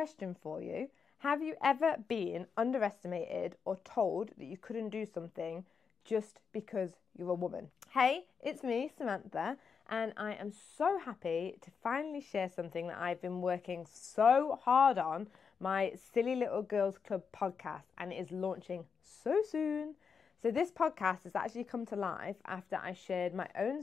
question for you. Have you ever been underestimated or told that you couldn't do something just because you're a woman? Hey, it's me, Samantha, and I am so happy to finally share something that I've been working so hard on my Silly Little Girls Club podcast, and it is launching so soon. So, this podcast has actually come to life after I shared my own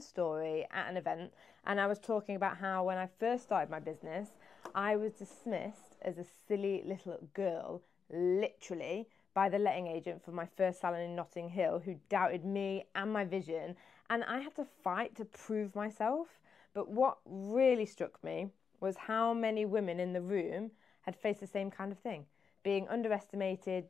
story at an event, and I was talking about how when I first started my business, I was dismissed as a silly little girl, literally, by the letting agent for my first salon in Notting Hill, who doubted me and my vision, and I had to fight to prove myself. But what really struck me was how many women in the room had faced the same kind of thing being underestimated,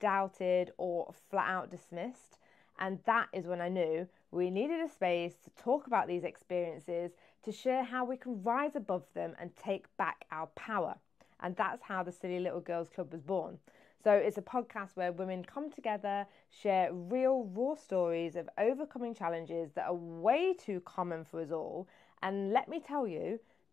doubted, or flat out dismissed. And that is when I knew we needed a space to talk about these experiences, to share how we can rise above them and take back our power. And that's how the Silly Little Girls Club was born. So it's a podcast where women come together, share real, raw stories of overcoming challenges that are way too common for us all. And let me tell you,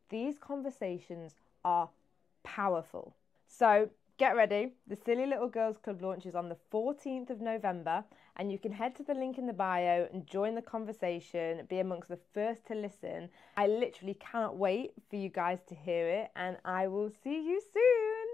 these conversations are powerful. So Get ready. The Silly Little Girls Club launches on the 14th of November, and you can head to the link in the bio and join the conversation, be amongst the first to listen. I literally cannot wait for you guys to hear it, and I will see you soon.